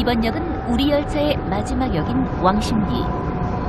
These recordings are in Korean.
이번 역은 우리 열차의 마지막 역인 왕십리,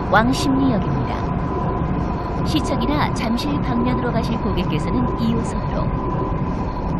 왕십리역입니다. 시청이나 잠실 방면으로 가실 고객께서는 2호선으로,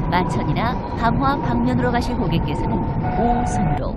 마천이나 방화 방면으로 가실 고객께서는 5호선으로,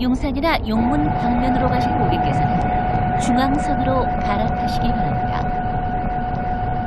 용산이나 용문 방면으로 가실 고객께서는 중앙선으로 갈아타시기 바랍니다.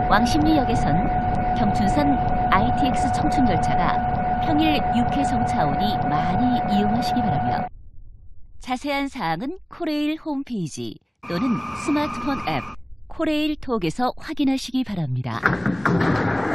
왕십리역에선 경춘선 ITX 청춘 열차가 평일 6회 정차오니 많이 이용하시기 바라며 자세한 사항은 코레일 홈페이지 또는 스마트폰 앱 코레일 톡에서 확인하시기 바랍니다.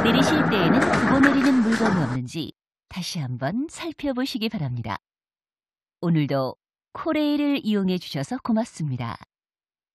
내리실 때에는 두고 내리는 물건이 없는지 다시 한번 살펴보시기 바랍니다. 오늘도 코레일을 이용해 주셔서 고맙습니다.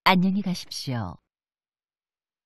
안녕히 가십시오.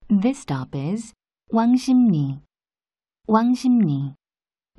This stop is Wangsimni. Wangsimni,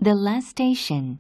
the last station.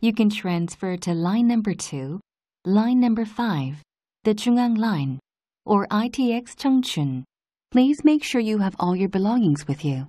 You can transfer to line number 2, line number 5, the Chungang line, or ITX Chongchun. Please make sure you have all your belongings with you.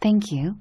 Thank you.